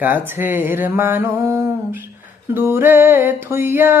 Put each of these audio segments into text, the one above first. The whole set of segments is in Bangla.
কাছের মানুষ দূরে থুইয়া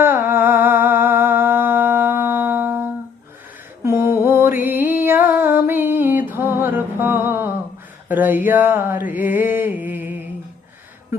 মরিয়ামি ধরফ রাইয়া রে।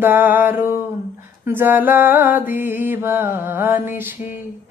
দারুণ জ্বালা দিবানিসি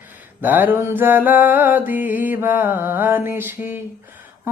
দারুণ জ্বালা দিবানিসি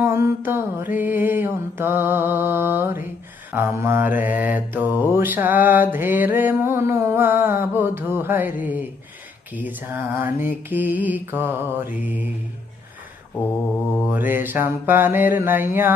অন্তরে অন্তরে। আমার এত সাধের মনোয়া বধু হায়রে কি জানে কি করে? রে সাম্পানের নাইয়া,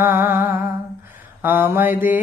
আমায় দে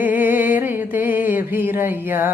রে, দে ভিরাইয়া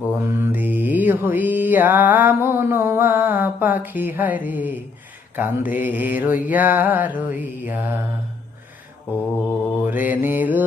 বন্দি হইয়া মনোয়া পাখি হারে কান্দে রইয়া রইয়া।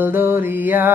দরিয়া।